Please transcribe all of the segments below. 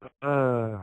Uh.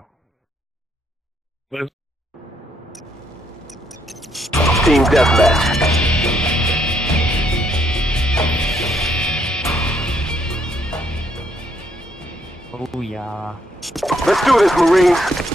Team Deathmatch. oh yeah. Let's do this, Marines.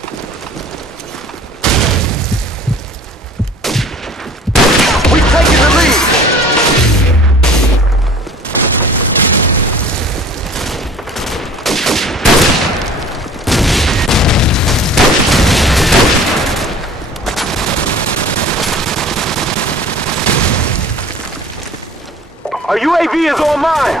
UAV is on mine.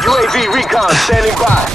UAV recon standing by.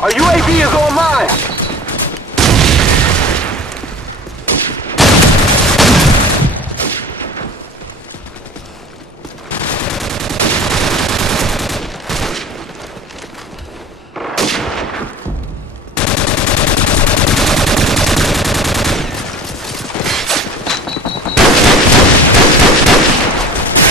Our UAV is on mine.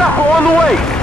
Chopper on the way.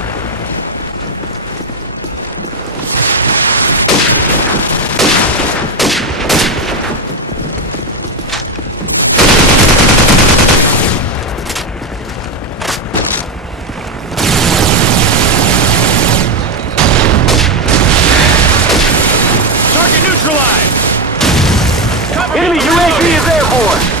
Vida é!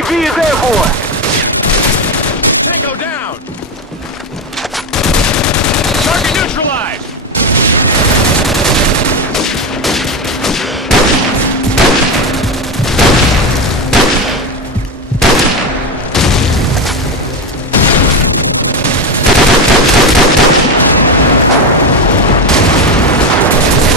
UAV is airborne.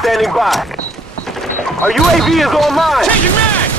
Standing by. Our UAV is on mine. Changing mag!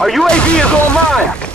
Our UAV is on mine.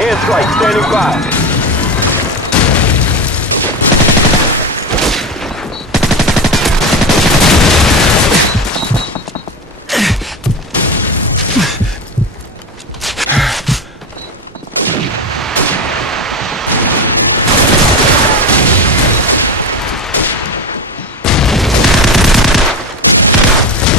Airstrike standing by.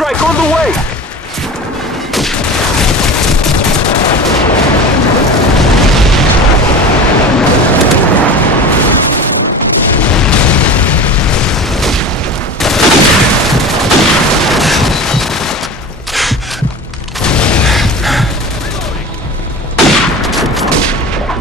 strike on the way!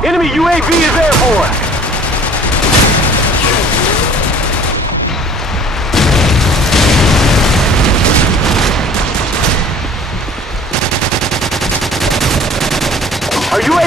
Enemy UAV is airborne!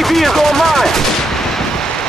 Our UAV is online.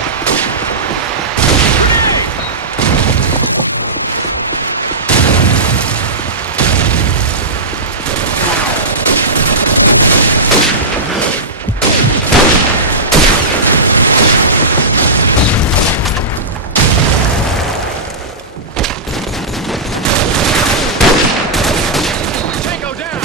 Tango down!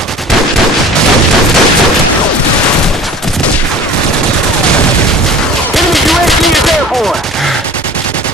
Enemy UAV is airborne.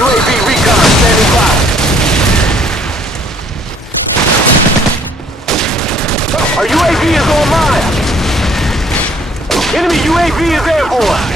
UAV recon standing by. Our UAV is online. Enemy UAV is airborne.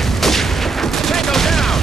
Tango down!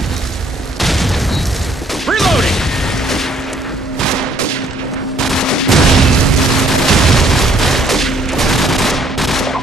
Reloading!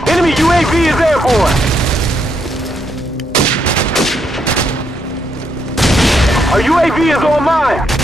Enemy UAV is airborne. Our UAV is online.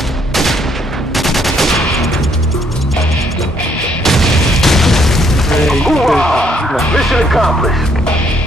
Hoorah! Mission accomplished.